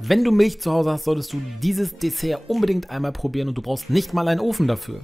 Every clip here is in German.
Wenn du Milch zu Hause hast, solltest du dieses Dessert unbedingt einmal probieren und du brauchst nicht mal einen Ofen dafür.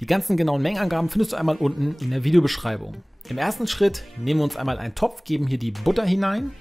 Die ganzen genauen Mengenangaben findest du einmal unten in der Videobeschreibung. Im ersten Schritt nehmen wir uns einmal einen Topf, geben hier die Butter hinein,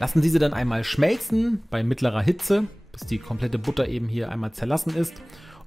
lassen diese dann einmal schmelzen bei mittlerer Hitze, bis die komplette Butter eben hier einmal zerlassen ist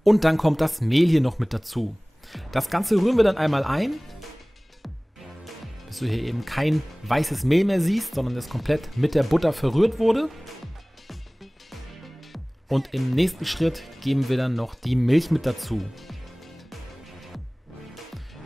und dann kommt das Mehl hier noch mit dazu. Das Ganze rühren wir dann einmal ein bis du hier eben kein weißes Mehl mehr siehst, sondern es komplett mit der Butter verrührt wurde. Und im nächsten Schritt geben wir dann noch die Milch mit dazu.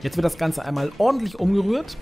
Jetzt wird das Ganze einmal ordentlich umgerührt.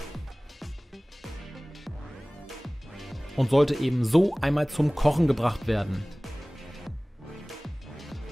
Und sollte eben so einmal zum Kochen gebracht werden.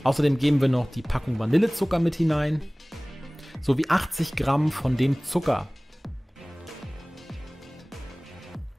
Außerdem geben wir noch die Packung Vanillezucker mit hinein. Sowie 80 Gramm von dem Zucker,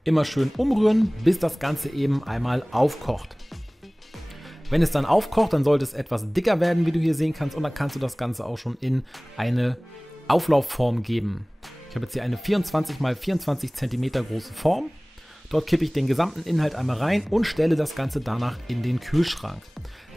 Immer schön umrühren, bis das Ganze eben einmal aufkocht. Wenn es dann aufkocht, dann sollte es etwas dicker werden, wie du hier sehen kannst. Und dann kannst du das Ganze auch schon in eine Auflaufform geben. Ich habe jetzt hier eine 24 x 24 cm große Form. Dort kippe ich den gesamten Inhalt einmal rein und stelle das Ganze danach in den Kühlschrank.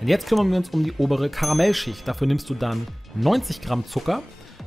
Denn jetzt kümmern wir uns um die obere Karamellschicht. Dafür nimmst du dann 90 Gramm Zucker,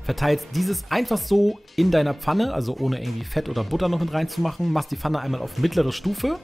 verteilst dieses einfach so in deiner Pfanne, also ohne irgendwie Fett oder Butter noch mit reinzumachen, machst die Pfanne einmal auf mittlere Stufe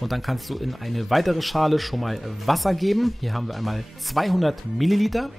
und dann kannst du in eine weitere Schale schon mal Wasser geben. Hier haben wir einmal 200 Milliliter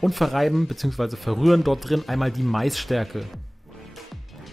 und verreiben bzw. verrühren dort drin einmal die Maisstärke,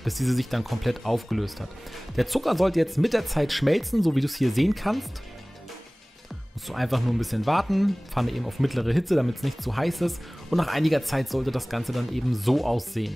bis diese sich dann komplett aufgelöst hat. Der Zucker sollte jetzt mit der Zeit schmelzen, so wie du es hier sehen kannst. Musst du einfach nur ein bisschen warten, Pfanne eben auf mittlere Hitze, damit es nicht zu heiß ist und nach einiger Zeit sollte das Ganze dann eben so aussehen.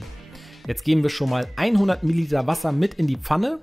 Jetzt geben wir schon mal 100 Milliliter Wasser mit in die Pfanne.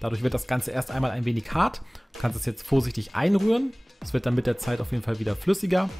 Dadurch wird das Ganze erst einmal ein wenig hart. Du kannst es jetzt vorsichtig einrühren. Es wird dann mit der Zeit auf jeden Fall wieder flüssiger.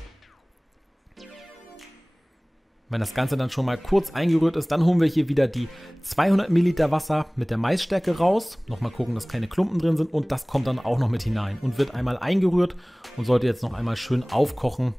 Wenn das Ganze dann schon mal kurz eingerührt ist, dann holen wir hier wieder die 200 Milliliter Wasser mit der Maisstärke raus. Nochmal gucken, dass keine Klumpen drin sind und das kommt dann auch noch mit hinein und wird einmal eingerührt und sollte jetzt noch einmal schön aufkochen.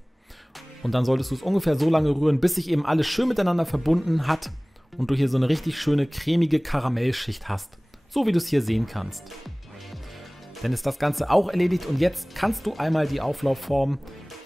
Und dann solltest du es ungefähr so lange rühren, bis sich eben alles schön miteinander verbunden hat und du hier so eine richtig schöne cremige Karamellschicht hast. So wie du es hier sehen kannst. Dann ist das Ganze auch erledigt und jetzt kannst du einmal die Auflaufform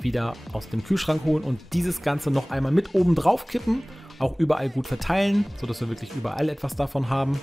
wieder aus dem Kühlschrank holen und dieses Ganze noch einmal mit oben drauf kippen, auch überall gut verteilen, sodass wir wirklich überall etwas davon haben.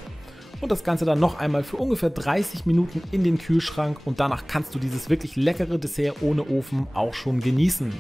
Und das Ganze dann noch einmal für ungefähr 30 Minuten in den Kühlschrank und danach kannst du dieses wirklich leckere Dessert ohne Ofen auch schon genießen.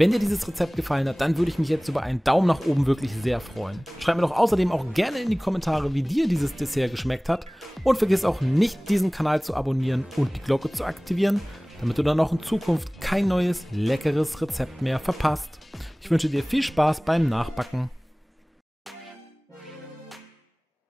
Wenn dir dieses Rezept gefallen hat, dann würde ich mich jetzt über einen Daumen nach oben wirklich sehr freuen. Schreib mir doch außerdem auch gerne in die Kommentare, wie dir dieses Dessert geschmeckt hat und vergiss auch nicht, diesen Kanal zu abonnieren und die Glocke zu aktivieren, damit du dann auch in Zukunft kein neues leckeres Rezept mehr verpasst. Ich wünsche dir viel Spaß beim Nachbacken.